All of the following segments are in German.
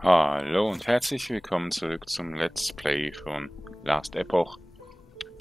Hallo und herzlich willkommen zurück zum Let's Play von Last Epoch.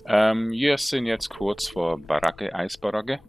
Ähm, wir sind jetzt kurz vor Baracke, Eisbaracke.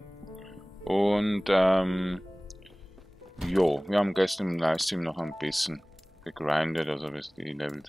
Und, ähm, jo, wir haben gestern im Livestream noch ein bisschen gegrindet, also bis die Level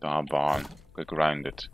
da waren, gegrindet.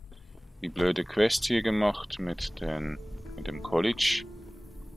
Die blöde Quest hier gemacht mit, den, mit dem College.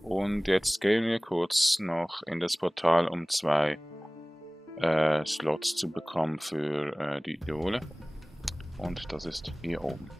Und jetzt gehen wir kurz noch in das Portal, um zwei äh, Slots zu bekommen für äh, die Idole. Und das ist hier oben.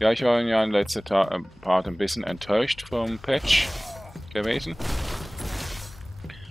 Ja, ich war ja in letzter Ta äh, Part ein bisschen enttäuscht vom Patch gewesen.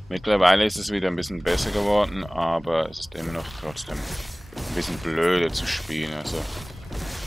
Mittlerweile ist es wieder ein bisschen besser geworden, aber es ist immer noch trotzdem ein bisschen blöde zu spielen. Also,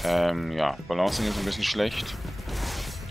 ähm, ja, Balancing ist ein bisschen schlecht.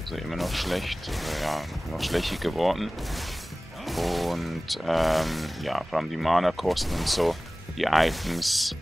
Also immer noch schlecht, ja, noch schlechter geworden. Und ähm, ja, vor allem die Mana-Kosten und so, die Items.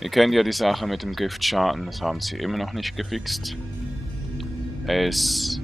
Ihr kennt ja die Sache mit dem Giftschaden, das haben sie immer noch nicht gefixt. Es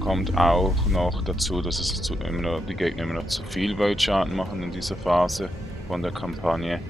kommt auch noch dazu, dass es zu, immer noch, die Gegner immer noch zu viel Weltschaden machen in dieser Phase von der Kampagne.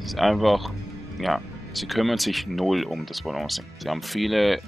Es ist einfach, ja, sie kümmern sich null um das Balancing. Sie haben viele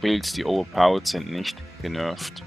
Builds, die overpowered sind, nicht genervt.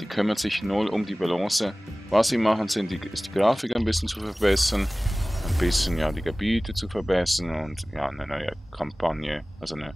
Sie kümmern sich null um die Balance. Was sie machen, sind die, ist die Grafik ein bisschen zu verbessern, ein bisschen ja die Gebiete zu verbessern und ja eine neue Kampagne, also einen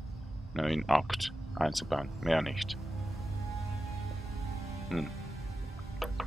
neuen Akt einzubauen. Mehr nicht. Hm.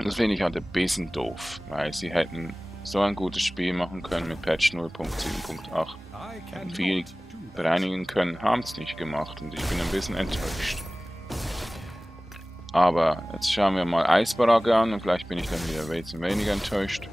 Das finde ich halt ein bisschen doof, weil sie hätten so ein gutes Spiel machen können mit Patch 0.7.8 viel bereinigen können, haben es nicht gemacht und ich bin ein bisschen enttäuscht. Aber jetzt schauen wir mal Eisbarage an und vielleicht bin ich dann wieder ein weniger enttäuscht.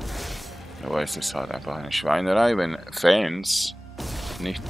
Aber es ist halt einfach eine Schweinerei, wenn Fans nicht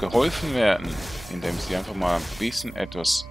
geholfen werden, indem sie einfach mal ein bisschen etwas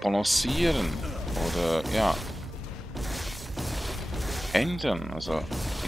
balancieren oder ja ändern. Also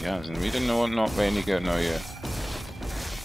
ja, sind wieder nur noch wenige neue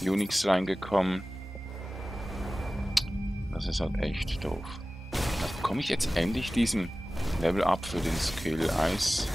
Unix reingekommen. Das ist halt echt doof. Komme ich jetzt endlich diesen Level Up für den Skill Ice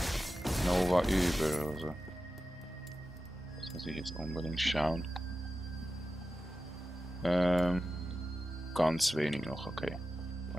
Nova über? Also, das muss ich jetzt unbedingt schauen. Ähm, ganz wenig noch, okay.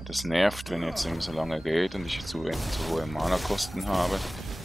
Das nervt, wenn jetzt immer so lange geht und ich zu, zu hohe Mana-Kosten habe.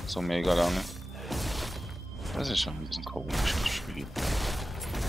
So mega lange. Das ist schon ein bisschen komisch im Spiel.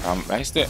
Ähm, weißt du,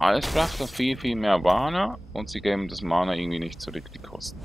alles braucht dann viel, viel mehr Mana und sie geben das Mana irgendwie nicht zurück, die Kosten.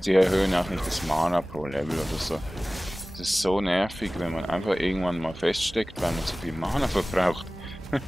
Sie erhöhen auch nicht das Mana pro Level oder so. Das ist so nervig, wenn man einfach irgendwann mal feststeckt, weil man zu viel Mana verbraucht. wenn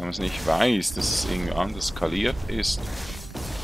man es nicht weiß, dass es irgendwie anders skaliert ist.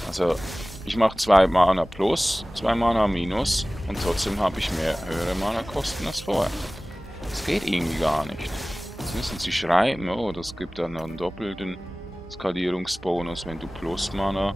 Also, ich mache zwei Mana plus, zwei Mana minus und trotzdem habe ich mehr höhere Mana-Kosten als vorher. Das geht irgendwie gar nicht. Das müssen sie schreiben, oh, das gibt dann einen doppelten Skalierungsbonus, wenn du Plus Mana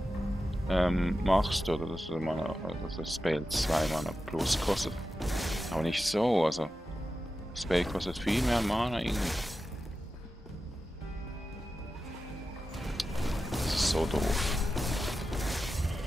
ähm, machst, oder dass, das Spell 2 Mana plus kostet. Aber nicht so, also Spell kostet viel mehr Mana irgendwie. Das ist so doof.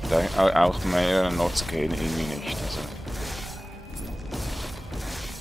Da, auch mehrere Nots gehen irgendwie nicht. Also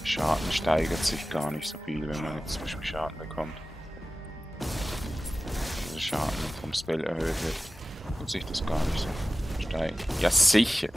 Schaden steigert sich gar nicht so viel, wenn man jetzt zum Beispiel Schaden bekommt. Schaden vom Spell erhöht wird, tut sich das gar nicht so steigen. Ja, sicher.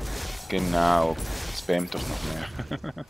Genau. Spammt doch noch mehr.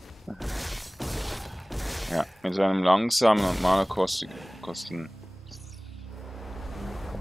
ja, mit so einem langsamen und Mana-Kosten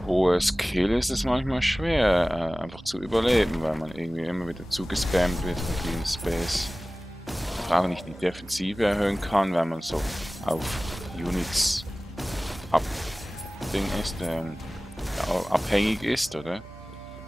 hohes Kill ist es manchmal schwer, äh, einfach zu überleben, weil man irgendwie immer wieder zugespammt wird von vielen Space. Auch nicht die Defensive erhöhen kann, weil man so auf Unix ab Ding ist, ähm, abhängig ist, oder?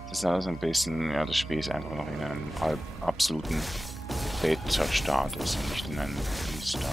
Das ist alles ein bisschen, ja, das Spiel ist einfach noch in einem absoluten Beta-Status und nicht in einem Release-Status.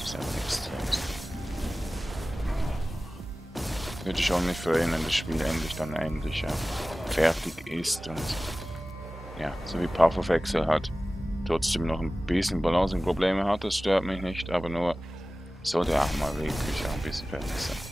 Das ist einfach extrem. Ich würde schon mich freuen, wenn das Spiel endlich dann endlich ja, fertig ist und ja, so wie Path of Excel hat, trotzdem noch ein bisschen Balancing-Probleme hat, das stört mich nicht, aber nur sollte auch mal wirklich auch ein bisschen fertig sein.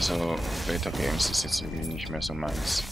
irgendwie so, Beta Games ist jetzt irgendwie nicht mehr so meins.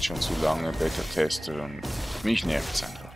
Schon zu lange Beta testet und mich nervt es einfach.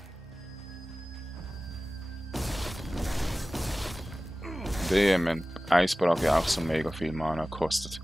Damn, Eisbrauch ja auch so mega viel Mana kostet.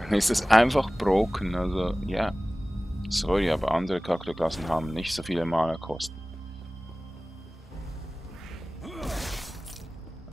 Dann ist es einfach broken, also ja. Yeah. Sorry, aber andere Charakterklassen haben nicht so viele Mana kosten.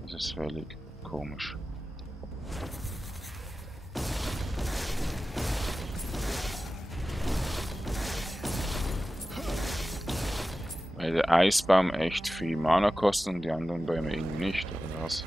Das ist völlig komisch. Weil der Eisbaum echt viel Mana kostet und die anderen Bäume irgendwie nicht, oder was?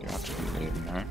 Die hat viel Leben, ne?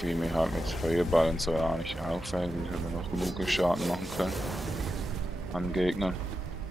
Wie mir halt mit Feuerball und so auch nicht auffällt, wie wir noch genug Schaden machen können an Gegnern.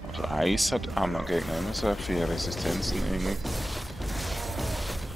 Also Eis hat am Gegner immer so viele Resistenzen irgendwie.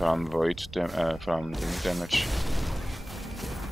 Vor allem Void, Dam allem Ding Damage.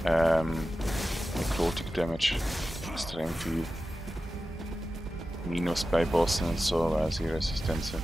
Ähm, Necrotic Damage. Extrem viel. Minus bei Bossen und so, weil sie resistent sind.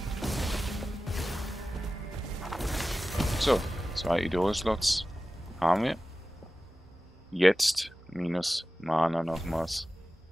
So, zwei Idol-Slots haben wir. Jetzt minus Mana nochmals.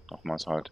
Nochmals halt.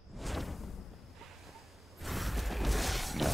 Ja.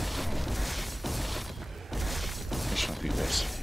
Ist schon viel besser.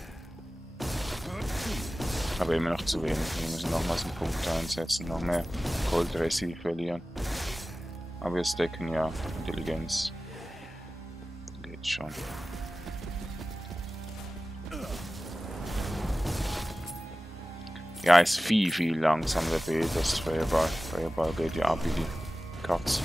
Aber immer noch zu wenig. Wir müssen nochmals einen Punkt einsetzen, noch mehr Gold Resi verlieren. Aber wir stacken ja Intelligenz. Geht schon. Ja, ist viel, viel langsamer der B, das Feuerball. Feuerball geht ja ab wie die Katze.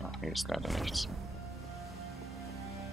Ja, hier ist leider nichts.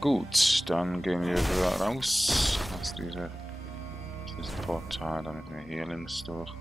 Gut, dann gehen wir wieder raus aus dieser, dieses Portal, damit wir hier links durch.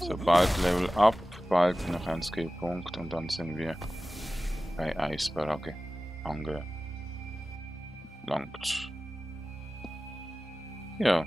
So, bald Level up, bald noch ein Skillpunkt und dann sind wir bei Eisbaracke angelangt. Ja,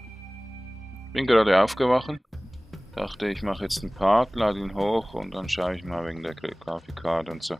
bin gerade aufgewacht. Dachte, ich mache jetzt einen Part, lade ihn hoch und dann schaue ich mal wegen der Grafikkarte und so.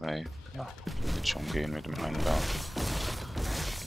Weil, ja, wird schon gehen mit dem Einladen.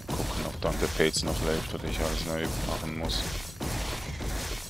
Gucken, ob dann der Page noch läuft oder ich alles neu machen muss.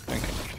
Denke nicht.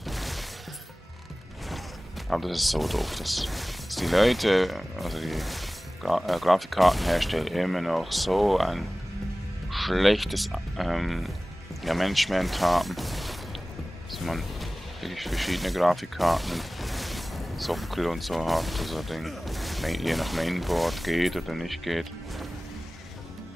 Aber das ist so doof, dass, dass die Leute, also die Gra äh, Grafikkartenhersteller immer noch so ein schlechtes ähm, ja, Management haben, dass man wirklich verschiedene Grafikkarten, Sockel und so hat, also den, je nach Mainboard geht oder nicht geht.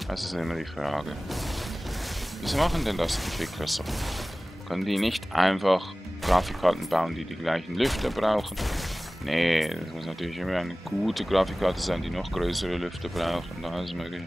Das ist immer die Frage. Wieso machen denn das Entwickler so? Können die nicht einfach Grafikkarten bauen, die die gleichen Lüfter brauchen? Nee, das muss natürlich immer eine gute Grafikkarte sein, die noch größere Lüfter braucht und alles mögliche.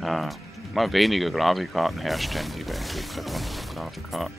Ja, mal weniger Grafikkarten herstellen, liebe Entwickler von Grafikkarten.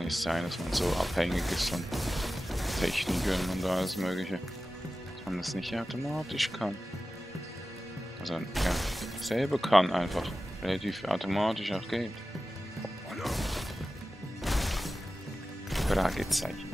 Nicht sein, dass man so abhängig ist von Technikern und alles mögliche. Dass man das nicht automatisch kann. Also, ja, selber kann einfach relativ automatisch auch geht. Fragezeichen.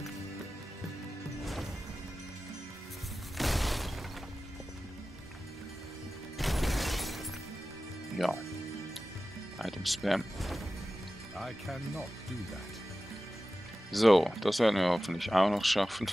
Ja. Item Spam. So, das werden wir hoffentlich auch noch schaffen.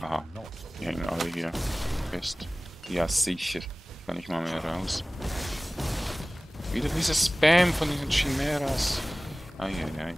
Aha, die hängen alle hier fest. Ja, sicher. Kann ich mal mehr raus. Wieder dieses Spam von diesen Chimeras. Eieiei.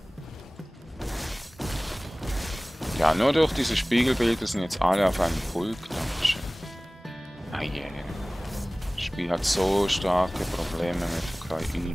Ja, nur durch diese Spiegelbilder sind jetzt alle auf einem Pulk. Dankeschön. Eieiei. Das Spiel hat so starke Probleme mit KI.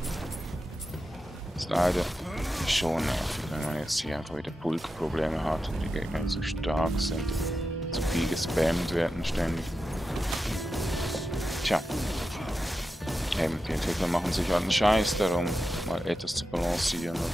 Das ist leider schon nervig, wenn man jetzt hier einfach wieder Pulk-Probleme hat und die Gegner zu stark sind. Zu viel gespammt werden ständig. Tja. Eben, die Entwickler machen sich halt einen Scheiß darum, mal etwas zu balancieren. Und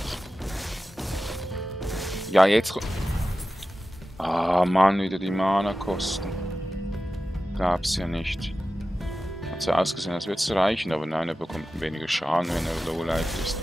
ja, jetzt... Ah, Mann, wieder die Mana-Kosten. Gab's ja nicht. Hat so ausgesehen, als würde es reichen, aber nein, er bekommt weniger Schaden, wenn er Lowlife ist.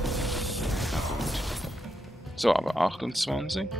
So, aber 28.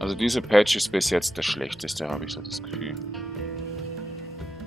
Also dieser Patch ist bis jetzt der schlechteste, habe ich so das Gefühl.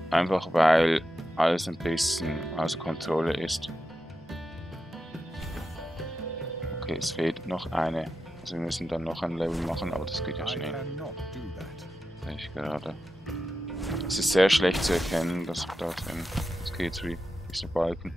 Einfach weil alles ein bisschen außer Kontrolle ist. Okay, es fehlt noch eine. Also wir müssen dann noch ein Level machen, aber das geht ja schnell. Sehe ich gerade. Es ist sehr schlecht zu erkennen, dass da drin, es geht wie diese Balken,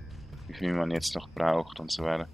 wie viel man jetzt noch braucht und so weiter.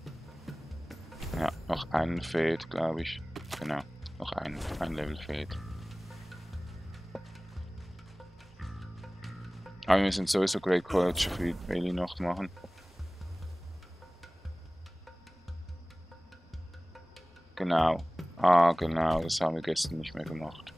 Ja, noch einen fehlt, glaube ich. Genau, noch ein, ein Level fehlt. Aber wir müssen sowieso Great College of Valley noch machen. Genau. Ah, genau, das haben wir gestern nicht mehr gemacht.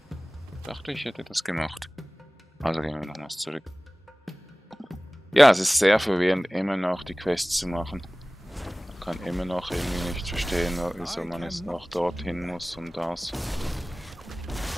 Dachte ich hätte das gemacht. Also gehen wir nochmals zurück. Ja, es ist sehr verwirrend, immer noch die Quests zu machen. Kann immer noch irgendwie nicht verstehen, wieso man jetzt noch dorthin muss und das.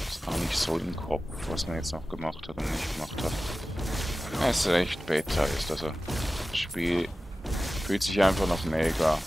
Das ist auch nicht so im Kopf, was man jetzt noch gemacht hat und nicht gemacht hat. Es ist recht Beta ist, also das Spiel fühlt sich einfach noch mega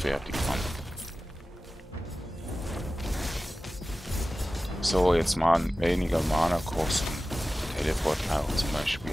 fertig an. So, jetzt mal weniger Mana kosten. Teleport auch zum Beispiel.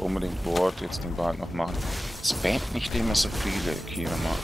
Unbedingt Board jetzt den Bad noch machen. Spamt nicht immer so viele Kirama.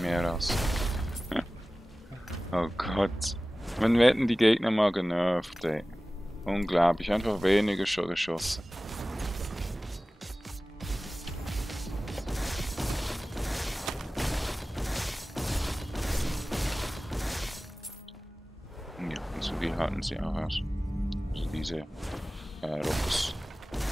Mehr raus. oh Gott. Wann werden die Gegner mal genervt, ey? Unglaublich, einfach weniger schon geschossen. hatten sie auch aus. Also diese äh, Rockers.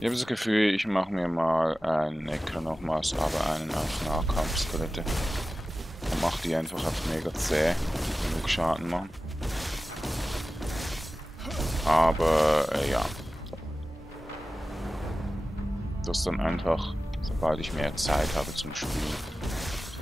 Ich habe das Gefühl, ich mache mir mal einen Necro nochmals, aber einen auf Nahkampfskelette. Dann macht die einfach auf mega zäh, die genug Schaden machen. Aber äh, ja. Das dann einfach, sobald ich mehr Zeit habe zum Spielen.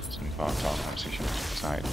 So ein paar Tage habe ich Zeit.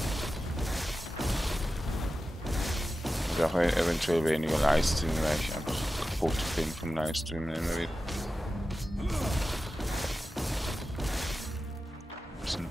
Und auch eventuell weniger Livestream, weil ich einfach bin vom Livestream immer wieder. Ein bisschen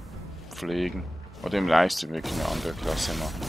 pflegen. Oder im Livestream wirklich eine andere Klasse machen.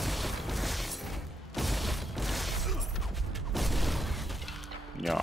Ja.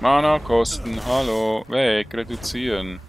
Mana-Kosten, hallo, weg, reduzieren.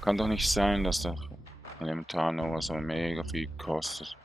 Kann doch nicht sein, dass der Elementar Nova so mega viel kostet.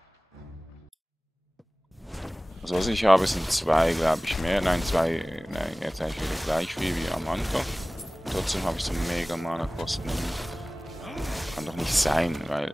Also was ich habe, sind zwei, glaube ich, mehr. Nein, zwei, nein, jetzt eigentlich wieder gleich viel wie am Anfang. Trotzdem habe ich so mega Mana-Kosten. Kann doch nicht sein, weil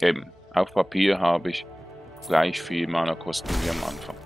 eben, auf Papier habe ich gleich viel Mana-Kosten wie am Anfang.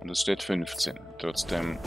Und es steht 15. Trotzdem,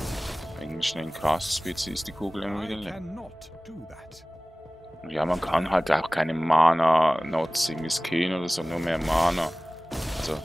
des schnellen Cast-Speeds ist die Kugel immer wieder leer. Ja, man kann halt auch keine Mana-Nots irgendwie skillen oder so, nur mehr Mana. Also,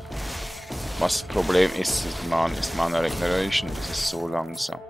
was das Problem ist, ist, man, ist Mana Regeneration. Das ist so langsam.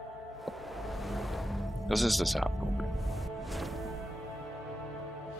Das ist das Hauptproblem.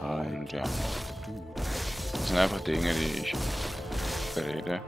Und ja. Das sind einfach Dinge, die ich berede,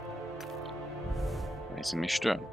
weil sie mich stören.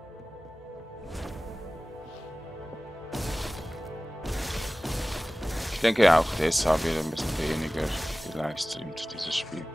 Ich denke auch deshalb wird ein bisschen weniger gelivestreamt, dieses Spiel.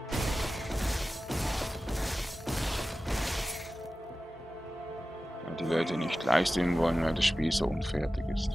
Leute nicht livestreamen wollen, weil das Spiel so unfertig ist.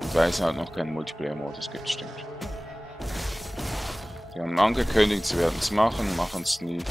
Und weil es halt noch keinen Multiplayer-Modus gibt, stimmt. Sie haben angekündigt, sie werden es machen, machen es nie.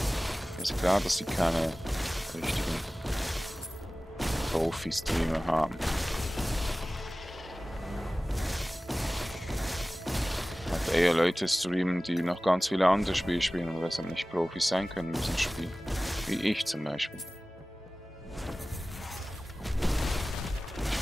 Ist klar, dass sie keine richtigen Profi-Streamer haben. Hat eher Leute streamen, die noch ganz viele andere Spiele spielen und deshalb nicht Profis sein können in diesem Spiel. Wie ich zum Beispiel.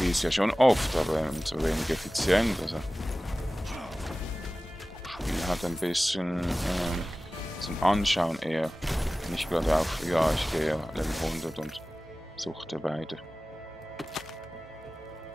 Spiele es ja schon oft, aber so wenig effizient. Also das Spiel hat ein bisschen ähm, zum Anschauen eher. Nicht gerade auf, ja, ich gehe Level 100 und suchte weiter.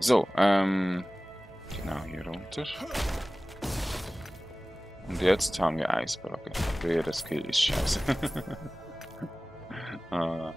So, ähm, genau hier runter. Und jetzt haben wir Eisbracke. Wer das Kill ist scheiße. ah,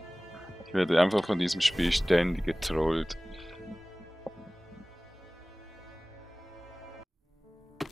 ich werde einfach von diesem Spiel ständig getrollt.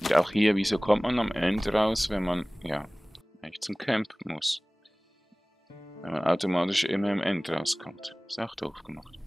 Und auch hier, wieso kommt man am Ende raus, wenn man, ja, wenn ich zum Camp muss. Wenn man automatisch immer im End rauskommt. Ist auch doof gemacht.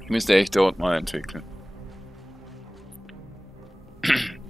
Ich müsste echt dort mal entwickeln.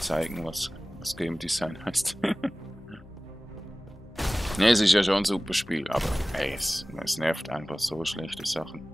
zeigen, was, was Game Design heißt. ne, es ist ja schon ein super Spiel, aber ey, es, es nervt einfach so schlechte Sachen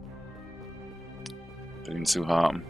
drin zu haben.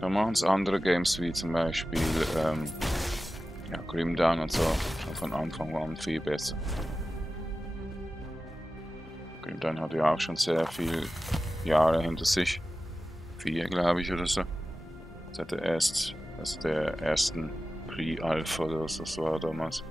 Da machen es andere Games wie zum Beispiel ähm, ja, Grim Dawn und so schon von Anfang an viel besser. Grim Dawn hat ja auch schon sehr viele Jahre hinter sich. Vier, glaube ich, oder so. Seit der erst, also der ersten Pre-Alpha oder was das war damals.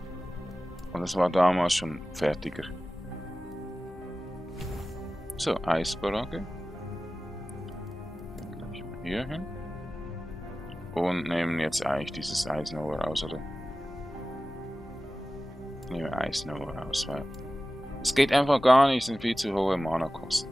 Und es war damals schon fertiger. So, Eisbaracke. Gleich mal hier hin. Und nehmen jetzt eigentlich dieses Eisnover raus, oder? Nehmen Eisnover raus, weil es geht einfach gar nicht, sind viel zu hohe Mana-Kosten.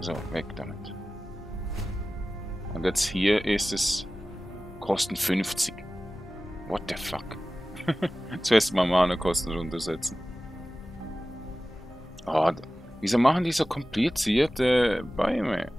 So, weg damit. Und jetzt hier ist es Kosten 50. What the fuck? Zuerst mal Mana-Kosten runtersetzen. Oh, wieso machen die so komplizierte Bäume?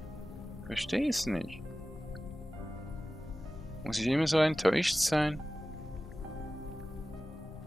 Verstehe es nicht. Muss ich immer so enttäuscht sein?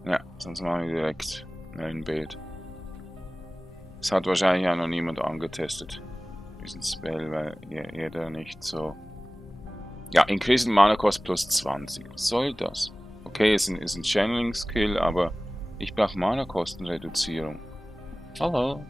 Ja, sonst machen wir direkt ein Bild. Das hat wahrscheinlich auch noch niemand angetestet. Diesen Spell, weil jeder nicht so... Ja, Increasing Mana Cost plus 20. Was soll das? Okay, ist ein, ist ein Channeling Skill, aber ich brauche Mana Kostenreduzierung. Hallo?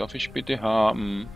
Darf ich bitte haben?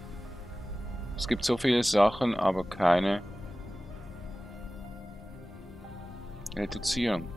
Es gibt so viele Sachen, aber keine Reduzierung.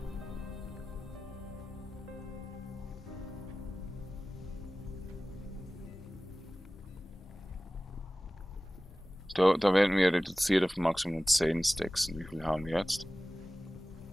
Da, da werden wir reduziert auf Maximum 10 Stacks. Wie viel haben wir jetzt?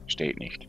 Steht nicht.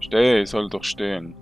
Steh, soll doch stehen.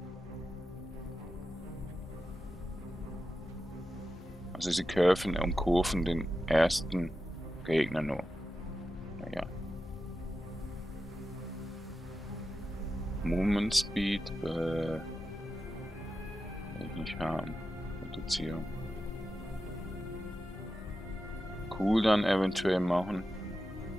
Also sie curven und kurven den ersten Gegner nur. Naja. Movement Speed, äh, will ich nicht haben. Reduzierung. Cool dann eventuell machen.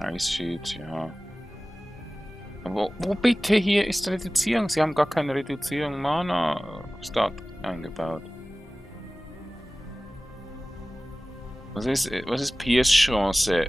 Ice Sheet, ja. Wo, wo bitte hier ist Reduzierung? Sie haben gar keine Reduzierung Mana Start eingebaut. Was ist, was ist Piers Chance?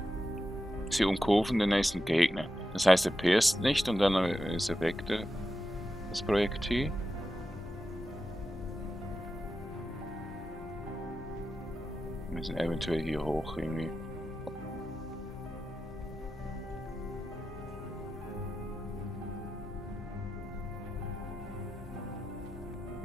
Sie umkurven den nächsten Gegner. Das heißt, er pierst nicht und dann ist er weg, der, das Projektil. Wir müssen eventuell hier hoch irgendwie.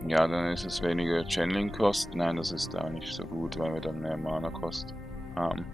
Ja, dann ist es weniger Channeling-Kosten. Nein, das ist auch nicht so gut, weil wir dann mehr Mana-Kost haben.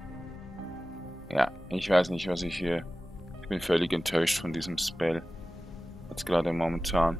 Ja, ich weiß nicht, was ich hier... Ich bin völlig enttäuscht von diesem Spell. Jetzt gerade momentan.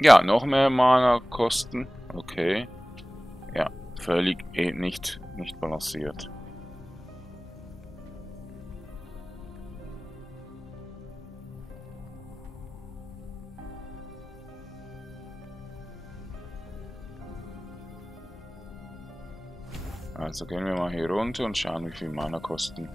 Ja, noch mehr Mana-Kosten. Okay. Ja, völlig eh nicht, nicht balanciert. Also gehen wir mal hier runter und schauen, wie viel Mana-Kosten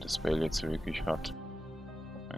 das Spell jetzt wirklich hat.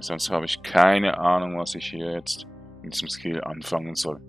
Sonst habe ich keine Ahnung, was ich hier jetzt mit diesem Skill anfangen soll.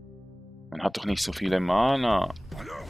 Man hat doch nicht so viele Mana,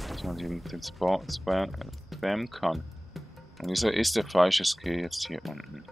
dass man den, den Spam, Spam kann. Und wieso ist der falsche Skill jetzt hier unten?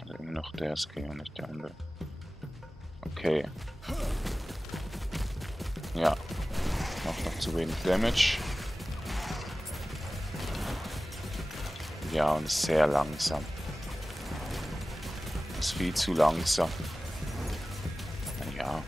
Also immer noch der Skill und nicht der andere. Okay. Noch zu wenig Damage. Ja, und sehr langsam. Ist viel zu langsam. Ja.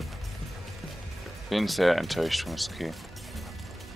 Bin sehr enttäuscht vom Skill.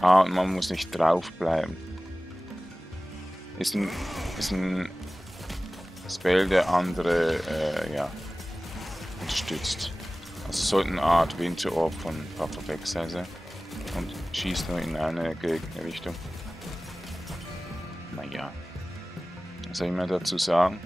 Ah, und man muss nicht drauf bleiben. Ist ein, ist ein Spell der andere, äh, ja, unterstützt. Also sollte eine Art Winter Orb von Path of Exile sein und schießt nur in eine Gegenrichtung. Naja. Was soll ich mal dazu sagen?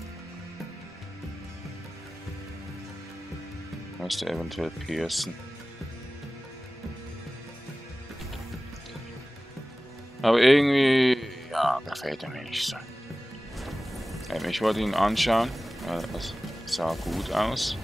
Müsste eventuell piercen. Aber irgendwie, ja, gefällt er mir nicht so. Ähm, ich wollte ihn anschauen, weil es sah gut aus.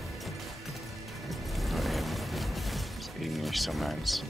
Aber eben, ist irgendwie nicht so meins.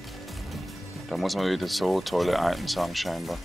Da muss man wieder so tolle Items haben, scheinbar.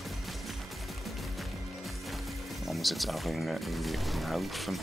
Man muss jetzt auch irgendwie, irgendwie umhelfen,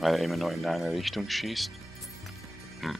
weil er immer nur in eine Richtung schießt. Hm.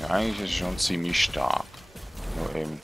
Ja, eigentlich ist er schon ziemlich stark. Nur eben,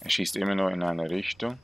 er schießt immer nur in eine Richtung.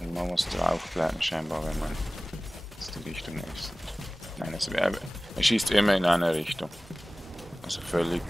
Und man muss draufbleiben scheinbar, wenn man jetzt die Richtung ist. Nein, also er, er schießt immer in eine Richtung. Also völlig,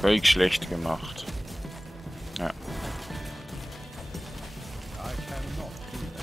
völlig schlecht gemacht. Ja.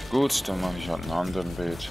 Gut, dann mache ich halt ein anderes Bild.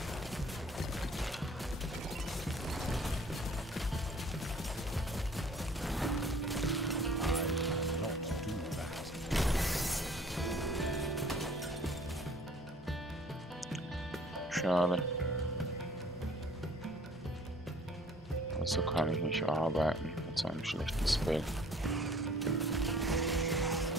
Spell.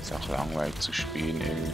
Ist auch langweilig zu spielen irgendwie.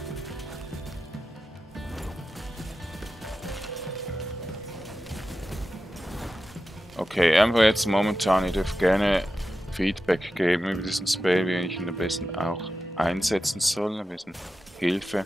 Okay, einfach jetzt momentan, ihr dürft gerne Feedback geben über diesen Spell, wie ich ihn am besten auch einsetzen soll, ein bisschen Hilfe.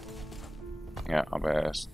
Ja, aber er ist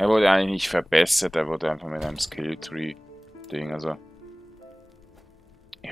er wurde eigentlich nicht verbessert, er wurde einfach mit einem Skill-Tree-Ding, also...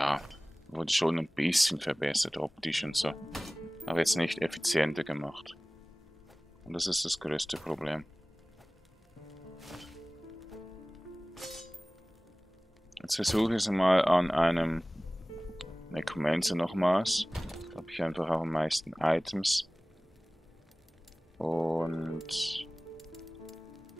Ja, wurde schon ein bisschen verbessert, optisch und so. Aber jetzt nicht effizienter gemacht. Und das ist das größte Problem. Jetzt versuche ich es mal an einem Necromancer nochmals. Da habe ich einfach auch am meisten Items. Und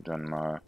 dann mal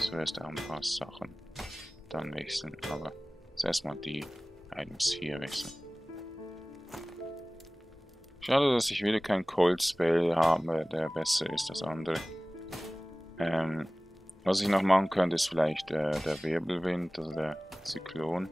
zuerst ein paar Sachen dann wechseln, aber zuerst mal die Items hier wechseln. Schade, dass ich wieder kein Cold Spell habe, der besser ist als andere. Ähm, was ich noch machen könnte, ist vielleicht äh, der Wirbelwind, also der Zyklon.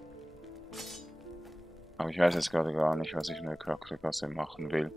Aber ich weiß jetzt gerade gar nicht, was ich in der Charakterklasse machen will,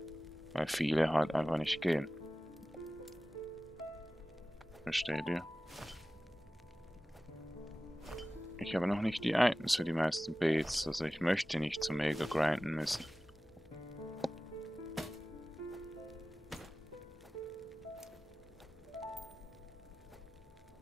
weil viele halt einfach nicht gehen. Versteht ihr? Ich habe noch nicht die Items für die meisten Baits, also ich möchte nicht zu mega grinden müssen.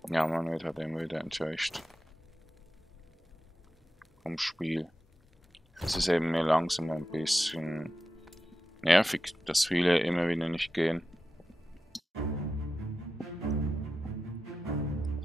Ja, man wird halt immer wieder enttäuscht. Vom Spiel. Es ist eben mir langsam ein bisschen nervig, dass viele immer wieder nicht gehen.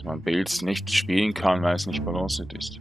Man Builds nicht spielen kann, weil es nicht balanciert ist.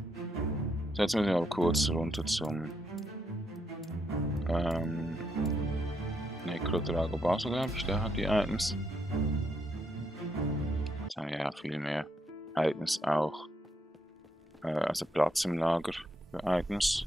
Jetzt müssen wir aber kurz runter zum ähm, Necrodrago Basel, glaube ich, der hat die Items. Jetzt haben wir ja viel mehr Items auch. Äh, also Platz im Lager für Items.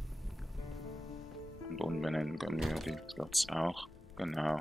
Und umbenennen können wir die Platz auch. Genau.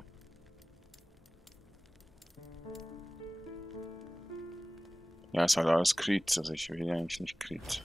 Ja, es hat alles Crit, also ich will eigentlich nicht Crit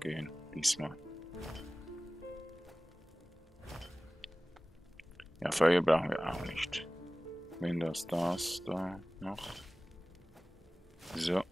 gehen, diesmal. Ja, Feuer brauchen wir auch nicht. Wenn das das da noch. So.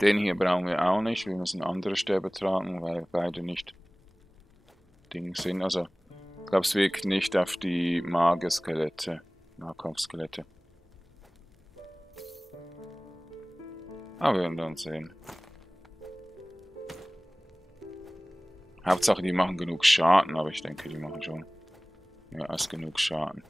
Den hier brauchen wir auch nicht. Wir müssen andere Stäbe tragen, weil beide nicht Ding sind. Also, ich glaube, es wirkt nicht auf die Magerskelette, Nahkampfskelette. Aber ah, wir werden dann sehen. Hauptsache, die machen genug Schaden, aber ich denke, die machen schon mehr als genug Schaden.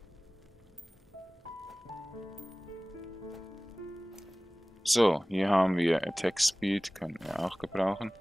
So, hier haben wir Attack Speed, können wir auch gebrauchen.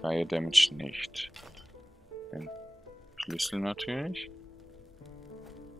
Fire Damage nicht. Den Schlüssel natürlich.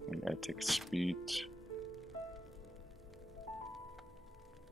Und Attack Speed.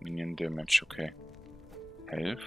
Minion Damage, okay. Health.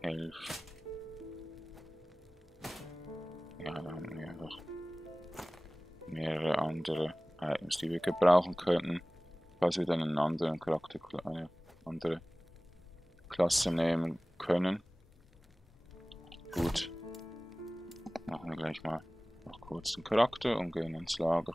Health. Ja, da haben wir einfach mehrere andere Items, die wir gebrauchen könnten. Falls wir dann einen anderen Charakter, eine andere Klasse nehmen können. Gut. Machen wir gleich mal noch kurz den Charakter und gehen ins Lager.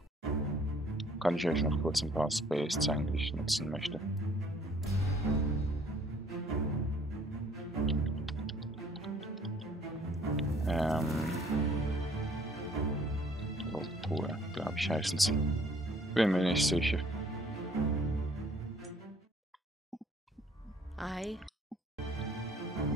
Kann ich euch noch kurz ein paar Space zeigen, die ich nutzen möchte. Ähm. Rohpool, glaube ich, heißen sie. Bin mir nicht sicher.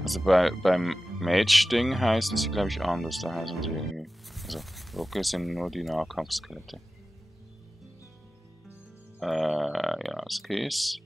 Also bei, beim Mage-Ding heißen sie, glaube ich, anders. Da heißen sie irgendwie. Also, Rocke sind nur die Nahkampfskelette. Äh, ja, Skis.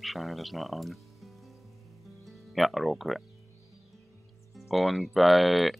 Schauen wir das mal an. Ja, Rocke. Und bei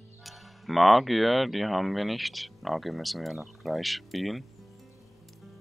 Magier, die haben wir nicht. Magier müssen wir noch gleich spielen.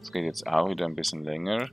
Es geht jetzt auch wieder ein bisschen länger,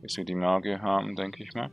bis wir die Magier haben, denke ich mal.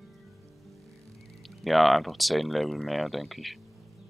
Ja, einfach 10 Level mehr, denke ich.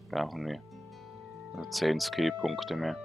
Brauchen wir. Also 10 Skillpunkte mehr.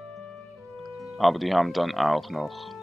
Aber die haben dann auch noch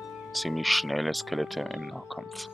ziemlich schnelle Skelette im Nahkampf.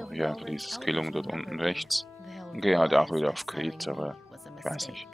Mache ich einfach diese Skillung dort unten rechts. Gehe halt auch wieder auf Crit, aber ich weiß nicht.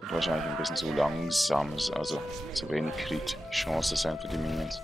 Wird wahrscheinlich ein bisschen zu langsam, also zu wenig Crit-Chance sein für die Minions.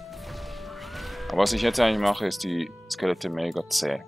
Aber was ich jetzt eigentlich mache, ist die Skelette mega zäh.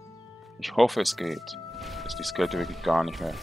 Ich hoffe, es geht dass die Skelette wirklich gar nicht mehr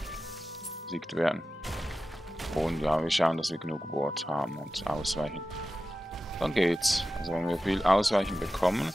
besiegt werden. Und ja, wir schauen, dass wir genug Wort haben und ausweichen. Dann geht's. Also wenn wir viel Ausweichen bekommen,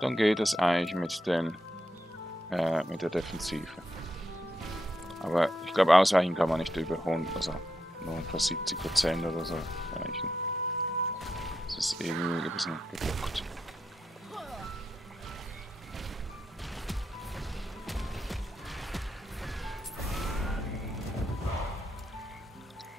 dann geht es eigentlich mit den äh, mit der Defensive. Aber ich glaube, ausweichen kann man nicht über 100, also nur etwa 70% oder so erreichen. Das ist irgendwie ein bisschen geblockt.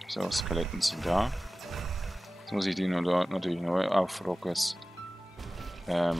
So, Skeletten sind da. Muss ich die nur dort natürlich neu auf Rockers ähm,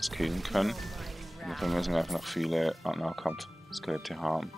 skillen können. Und dafür müssen wir einfach noch viele Nahkampf-Skelette haben.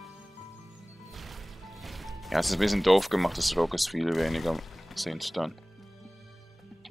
Ja, es ist ein bisschen doof gemacht, dass Rockers viel weniger sind dann.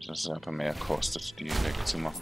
Dass es einfach mehr kostet, die wegzumachen.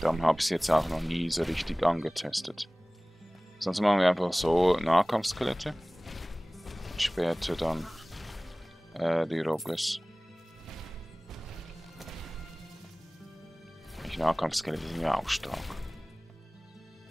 Darum habe ich es jetzt auch noch nie so richtig angetestet. Sonst machen wir einfach so Nahkampfskelette später dann äh, die Robles. Die Nahkampfskelette sind ja auch stark.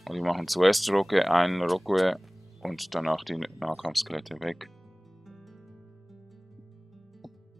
Und die machen zuerst Rocke, einen Rocke und danach die Nahkampfskelette weg.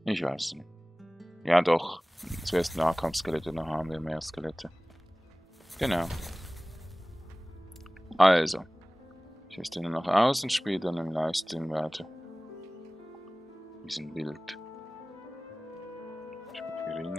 Ich weiß nicht. Ja doch, zuerst Nahkampfskelette, dann haben wir mehr Skelette. Genau. Also. Ich teste nur noch aus und spiele dann im Livestream weiter. Die sind wild. Ich spiele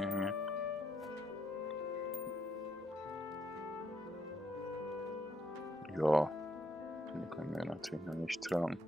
Ja, die können wir natürlich noch nicht tragen.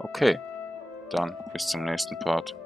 Okay, dann bis zum nächsten Part.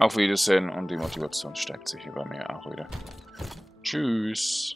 Auf Wiedersehen und die Motivation steigt sich bei mir auch wieder. Tschüss.